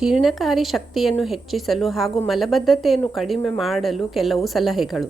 ಜೀರ್ಣಕಾರಿ ಶಕ್ತಿಯನ್ನು ಹೆಚ್ಚಿಸಲು ಹಾಗೂ ಮಲಬದ್ಧತೆಯನ್ನು ಕಡಿಮೆ ಮಾಡಲು ಕೆಲವು ಸಲಹೆಗಳು.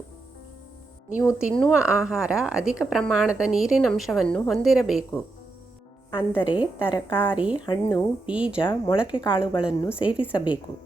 ನೀವು ತಿನ್ನುವ ಆಹಾರ ಅಧಿಕ ಪ್ರಮಾಣದ ನೀರಿನಂಶವನ್ನು ಹೊಂದಿರಬೇಕು. ಅಂದರೆ ತರಕಾರಿ, ಹಣ್ಣು, ಬೀಜ, ಮೊಳಕೆ ಕಾಳುಗಳನ್ನು ಸೇವಿಸಬೇಕು.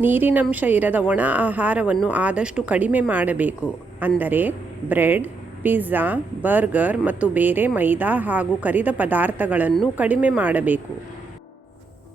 ನೀರಿನಂಶ ಇರದ ಒಣ ಆಹಾರವನ್ನು ಆದಷ್ಟು ಕಡಿಮೆ ಮಾಡಬೇಕು. ಅಂದರೆ ಬ್ರೆಡ್, ಪಿಜ್ಜಾ, ಬರ್ಗರ್ ಮತ್ತು ಬೇರೆ ಮೈದಾ ಹಾಗೂ ಕರಿದ ಪದಾರ್ಥಗಳನ್ನು ಕಡಿಮೆ ಮಾಡಬೇಕು.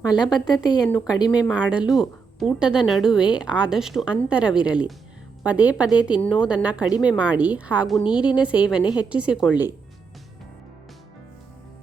ಮಲಬದ್ಧತೆಯನ್ನು ಕಡಿಮೆ ಮಾಡಲು ಊಟದ ನಡುವೆ ಆದಷ್ಟು ಅಂತರವಿರಲಿ. ಪದೇ ಪದೇ ತಿನ್ನೋದನ್ನು ಕಡಿಮೆ ಮಾಡಿ ಹಾಗೂ ನೀರಿನ ಸೇವನೆ ಹೆಚ್ಚಿಸಿಕೊಳ್ಳಿ.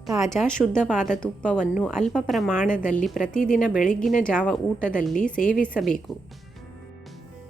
ತಾಜಾ ಶುದ್ಧವಾದ ತುಪ್ಪವನ್ನು ಅಲ್ಪ ಪ್ರಮಾಣದಲ್ಲಿ ಪ್ರತಿದಿನ ಬೆಳಗ್ಗಿನ ಜಾವ ಊಟದಲ್ಲಿ ಸೇವಿಸಬೇಕು.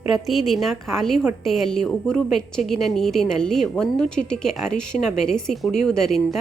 ಪ್ರತಿದಿನ ಖಾಲಿ ಹೊಟ್ಟೆಯಲ್ಲಿ ಉಗುರು ಬೆಚ್ಚಗಿನ ನೀರಿನಲ್ಲಿ ಒಂದು ಚಿಟಿಕೆ ಅರಿಶಿನ ಬೆರೆಸಿ ಕುಡಿಯುವುದರಿಂದ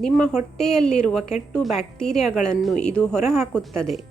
ನಿಮ್ಮ ಹೊಟ್ಟೆಯಲ್ಲಿರುವ ಕೆಟ್ಟು ಬ್ಯಾಕ್ಟೀರಿಯಾಗಳನ್ನು ಇದು ಹೊರಹಾಕುತ್ತದೆ.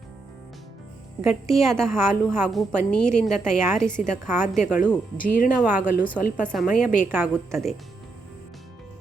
ಗಟ್ಟಿಯಾದ ಹಾಲು ಹಾಗೂ ಪನ್ನೀರಿಂದ ತಯಾರಿಸಿದ ಖಾದ್ಯಗಳು ಜೀರ್ಣವಾಗಲು ಸ್ವಲ್ಪ ಸಮಯ ಬೇಕಾಗುತ್ತದೆ.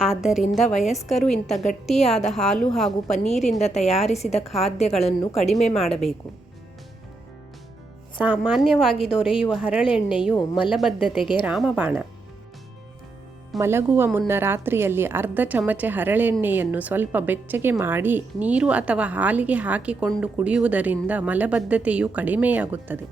ಆದ್ದರಿಂದ ವಯಸ್ಕರು ಇಂಥ ಗಟ್ಟಿಯಾದ ಹಾಲು ಹಾಗೂ ಪನ್ನೀರಿಂದ ತಯಾರಿಸಿದ ಖಾದ್ಯಗಳನ್ನು ಕಡಿಮೆ ಮಾಡಬೇಕು. ಸಾಮಾನ್ಯವಾಗಿ ದೊರೆಯುವ ಹರಳೆಣ್ಣೆಯು ಮಲಬದ್ಧತೆಗೆ ರಾಮಬಾಣ. ಮಲಗುವ ಮುನ್ನ ರಾತ್ರಿಯಲ್ಲಿ ಅರ್ಧ ಚಮಚೆ ಹರಳೆಣ್ಣೆಯನ್ನು ಸ್ವಲ್ಪ ಬೆಚ್ಚಗೆ ಮಾಡಿ ನೀರು ಅಥವಾ ಹಾಲಿಗೆ ಹಾಕಿಕೊಂಡು ಕುಡಿಯುವುದರಿಂದ ಮಲಬದ್ಧತೆಯು ಕಡಿಮೆಯಾಗುತ್ತದೆ.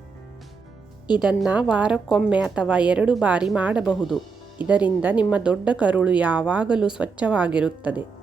ಇದನ್ನು ವಾರಕ್ಕೊಮ್ಮೆ ಅಥವಾ ಎರಡು ಬಾರಿ ಮಾಡಬಹುದು. ಇದರಿಂದ ನಿಮ್ಮ ದೊಡ್ಡ ಕರುಳು ಯಾವಾಗಲೂ ಸ್ವಚ್ಛವಾಗಿರುತ್ತದೆ.